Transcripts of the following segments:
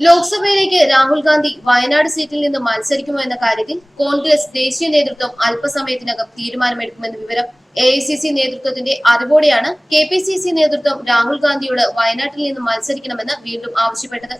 ലോക്സഭയിലേക്ക് രാഹുൽ ഗാന്ധി വയനാട് സീറ്റിൽ നിന്ന് മത്സരിക്കുമോ എന്ന കാര്യത്തിൽ കോൺഗ്രസ് ദേശീയ നേതൃത്വം അല്പസമയത്തിനകം തീരുമാനമെടുക്കുമെന്ന വിവരം എ ഐ സി സി നേതൃത്വത്തിന്റെ അറിവോടെയാണ് കെ പി സി സി നേതൃത്വം രാഹുൽ ഗാന്ധിയോട് വയനാട്ടിൽ നിന്ന് മത്സരിക്കണമെന്ന് വീണ്ടും ആവശ്യപ്പെട്ടത്.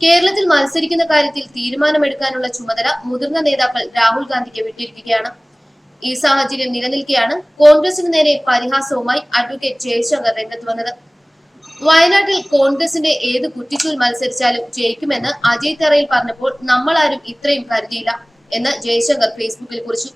കേരളത്തിൽ മത്സരിക്കുന്ന കാര്യത്തിൽ തീരുമാനമെടുക്കാനുള്ള ചുമതല മുതിർന്ന നേതാക്കൾ രാഹുൽ ഗാന്ധിക്ക് വിട്ടിരിക്കുകയാണ്. ഈ സാഹചര്യം നിലനിൽക്കെയാണ് കോൺഗ്രസിന് നേരെ പരിഹാസവുമായി അഡ്വക്കേറ്റ് ജയശങ്കർ രംഗത്ത് വന്നത്. വയനാട്ടിൽ കോൺഗ്രസിന്റെ ഏത് കുറ്റിച്ചൂൽ മത്സരിച്ചാലും ജയിക്കുമെന്ന് അജയ് തറയിൽ പറഞ്ഞപ്പോൾ നമ്മൾ ആരും ഇത്രയും കരുതിയില്ല എന്ന് ജയശങ്കർ ഫേസ്ബുക്കിൽ കുറിച്ചു.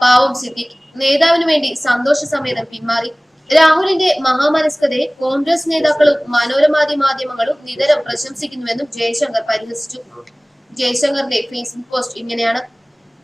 പാവം സിദ്ദിഖ്. നേതാവിനു വേണ്ടി സന്തോഷ സമേതം പിന്മാറി. രാഹുലിന്റെ മഹാമനസ്കതയെ കോൺഗ്രസ് നേതാക്കളും മനോരമാതി മാധ്യമങ്ങളും നിതരം പ്രശംസിക്കുന്നുവെന്നും ജയശങ്കർ പരിഹസിച്ചു. ജയശങ്കറിന്റെ ഫേസ്ബുക്ക് പോസ്റ്റ് ഇങ്ങനെയാണ്.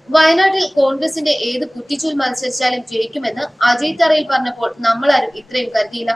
വയനാട്ടിൽ കോൺഗ്രസിന്റെ ഏത് കുറ്റിച്ചൂൽ മത്സരിച്ചാലും ജയിക്കുമെന്ന് അജയ് തറയിൽ പറഞ്ഞപ്പോൾ നമ്മളാരും ഇത്രയും കരുതിയില്ല.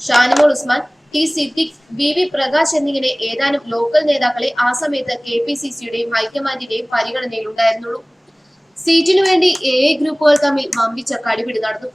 Shanimol Usman T Siddique V V Prakash എന്നിങ്ങനെ ഏതാനും ലോക്കൽ നേതാക്കളെ ആ സമയത്ത് കെ പി സി സിയുടെയും ഹൈക്കമാൻഡിന്റെയും പരിഗണനയിൽ ഉണ്ടായിരുന്നുള്ളൂ. സീറ്റിനു വേണ്ടി എ എ ഗ്രൂപ്പുകൾ തമ്മിൽ മമ്പിച്ച കടിപിടി നടന്നു.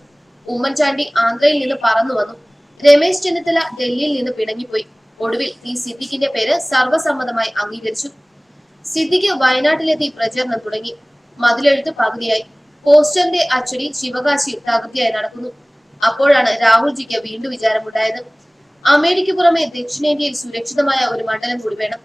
ഉമ്മൻചാണ്ടി ആന്ധ്രയിൽ നിന്ന് പറന്നു വന്നു. രമേശ് ചെന്നിത്തല ഡൽഹിയിൽ നിന്ന് പിണങ്ങിപ്പോയി. ഒടുവിൽ ടി സിദ്ദിഖിന്റെ പേര് സർവസമ്മതമായി അംഗീകരിച്ചു. സിദ്ദിഖ് വയനാട്ടിലെത്തി പ്രചരണം തുടങ്ങി. മതിലെഴുത്ത് പകുതിയായി. പോസ്റ്ററിന്റെ അച്ചടി ശിവകാശി തകൃതിയായി നടക്കുന്നു. അപ്പോഴാണ് രാഹുൽജിക്ക് വീണ്ടും വിചാരമുണ്ടായത്. അമേരിക്ക പുറമെ ദക്ഷിണേന്ത്യയിൽ സുരക്ഷിതമായ ഒരു മണ്ഡലം കൂടി വേണം.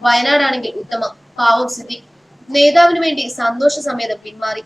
വയനാടാണെങ്കിൽ ഉത്തമം. പാവം സിദ്ദിഖ്. നേതാവിന് വേണ്ടി സന്തോഷ സമേതം പിന്മാറി.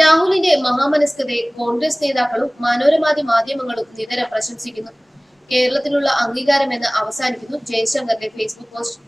രാഹുലിന്റെ മഹാമനസ്കതയെ കോൺഗ്രസ് നേതാക്കളും മനോരമാതി മാധ്യമങ്ങളും നിതര പ്രശംസിക്കുന്നു. കേരളത്തിനുള്ള അംഗീകാരം എന്ന് അവസാനിക്കുന്നു ജയശങ്കറിന്റെ ഫേസ്ബുക്ക് പോസ്റ്റ്.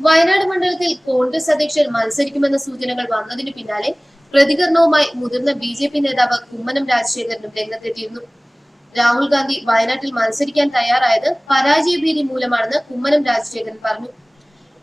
വയനാട് മണ്ഡലത്തിൽ കോൺഗ്രസ് അധ്യക്ഷൻ മത്സരിക്കുമെന്ന സൂചനകൾ വന്നതിന് പിന്നാലെ പ്രതികരണവുമായി മുതിർന്ന ബി ജെ പി നേതാവ് കുമ്മനം രാജശേഖരനും രംഗത്തെത്തിയിരുന്നു. രാഹുൽ ഗാന്ധി വയനാട്ടിൽ മത്സരിക്കാൻ തയ്യാറായത് പരാജയ ഭീതി മൂലമാണെന്ന് കുമ്മനം രാജശേഖരൻ പറഞ്ഞു.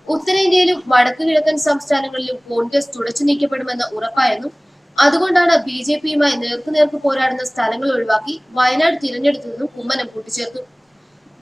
ഉത്തരേന്ത്യയിലും വടക്കു കിഴക്കൻ സംസ്ഥാനങ്ങളിലും കോൺഗ്രസ് തുടച്ചു നീക്കപ്പെടുമെന്ന് ഉറപ്പായിരുന്നു. അതുകൊണ്ടാണ് ബി ജെ പിയുമായി നേർക്കുനേർക്ക് പോരാടുന്ന സ്ഥലങ്ങൾ ഒഴിവാക്കി വയനാട് തിരഞ്ഞെടുത്തതെന്നും കുമ്മനം കൂട്ടിച്ചേർത്തു.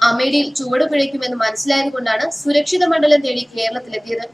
അമേഠിയിൽ ചുവട് പിഴയ്ക്കുമെന്ന് മനസ്സിലായതുകൊണ്ടാണ് സുരക്ഷിത മണ്ഡലം തേടി കേരളത്തിലെത്തിയത്.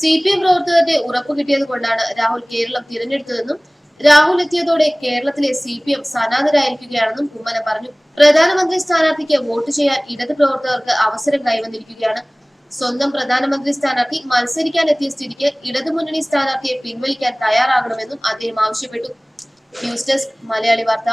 സി പി എം പ്രവർത്തകരുടെ ഉറപ്പ് കിട്ടിയത് കൊണ്ടാണ് രാഹുൽ കേരളം തിരഞ്ഞെടുത്തതെന്നും രാഹുൽ എത്തിയതോടെ കേരളത്തിലെ സി പി എം സനാതരായിരിക്കുകയാണെന്നും കുമ്മനം പറഞ്ഞു. പ്രധാനമന്ത്രി സ്ഥാനാർത്ഥിക്ക് വോട്ട് ചെയ്യാൻ ഇടത് പ്രവർത്തകർക്ക് അവസരം കൈവന്നിരിക്കുകയാണ്. സ്വന്തം പ്രധാനമന്ത്രി സ്ഥാനാർത്ഥി മത്സരിക്കാൻ എത്തിയ സ്ഥിതിക്ക് ഇടതുമുന്നണി സ്ഥാനാർത്ഥിയെ പിൻവലിക്കാൻ തയ്യാറാകണമെന്നും അദ്ദേഹം ആവശ്യപ്പെട്ടു. ന്യൂസ് ഡെസ്ക് മലയാളി വാർത്ത.